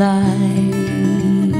life.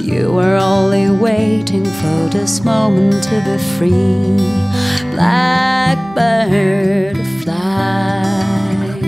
You were only waiting for this moment to be free. Blackbird fly,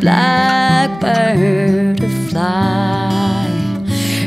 blackbird fly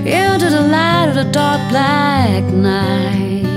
into the light of the dark black night.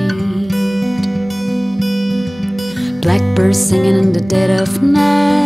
Blackbird singing in the dead of night.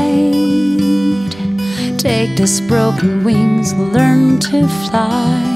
These broken wings, learn to fly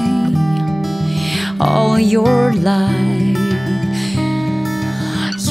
all your life.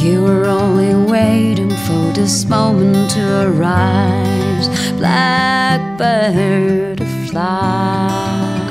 You were only waiting for this moment to arise. Blackbird to fly,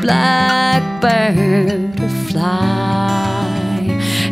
blackbird to fly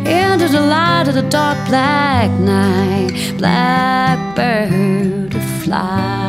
into the light of the dark black night. Blackbird to fly,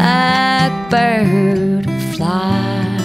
blackbird fly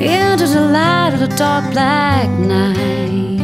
into the light of the dark black night.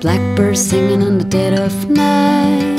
Blackbird singing in the dead of night.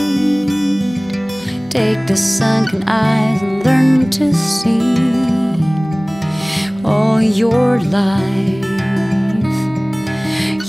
Take the sunken eyes and learn to see all your life.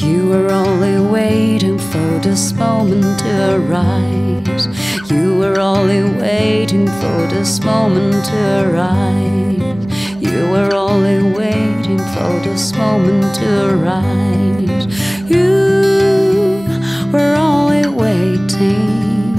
You were only waiting for this moment to arise. You were only waiting for this moment to arise. You were only waiting for this moment to arise. You were only waiting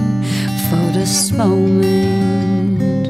for this moment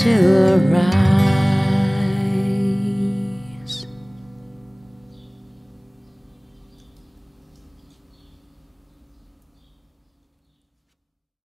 to